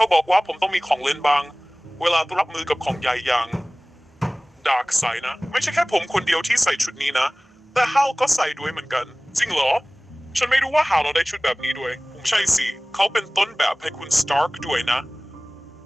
เขาบอกว่าผมต้องมีของเล่นบาง เวลาต้องรับมือกับของใหญ่อย่างดาร์กไซนะ ไม่ใช่แค่ผมคนเดียวที่ใส่ชุดนี้นะ แต่ฮาวก็ใส่ด้วยเหมือนกัน จริงเหรอ ฉันไม่รู้ว่าฮาวเราได้ชุดแบบนี้ด้วย ผมใช่สิ เขาเป็นต้นแบบให้คุณสตาร์กด้วยนะ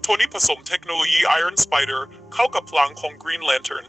โทนี่ผสมเทคโนโลยี Iron Spider เข้ากับพลังของ Green Lantern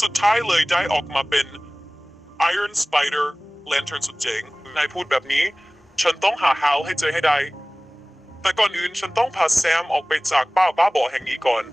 สุดท้ายเลยได้ออกมาเป็น Iron Spider Lantern สุดเจ๋งนายพูดแบบนี้ ฉันต้องหาฮาวให้เจอให้ได้ แต่ก่อนอื่นฉันต้องพาแซมออกไปจากป้าบ้าบอแห่งนี้ก่อน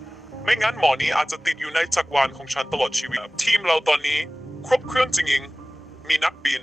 ไม่งั้นหมอนี้อาจจะติดอยู่ในจักรวาลของฉันตลอดชีวิต ทีมเราตอนนี้ ครบเครื่องจริงๆมีนักบิน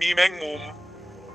มีแมงมุม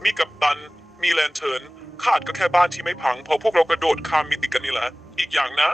มีกัปตัน มีแลนเทิร์นขาดก็แค่บ้านที่ไม่พังเพราะพวกเรากระโดดข้ามมิติกันนี่แหละ อีกอย่างนะ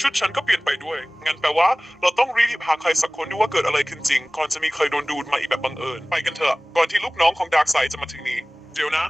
ชุดฉันก็เปลี่ยนไปด้วย งั้นแปลว่าเราต้องรีบหาใครสักคนดูว่าเกิดอะไรขึ้นจริง ก่อนจะมีใครโดนดูดมาอีกแบบบังเอิญ ไปกันเถอะ ก่อนที่ลูกน้องของดาร์กไซจะมาถึงนี้ เดี๋ยวนะ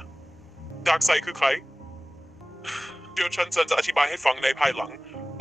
ดาร์กไซคือใคร เดี๋ยวฉันจะอธิบายให้ฟังในภายหลัง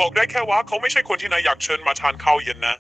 บอกได้แค่ว่าเขาไม่ใช่คนที่นายอยากเชิญมาทานข้าวเย็นนะ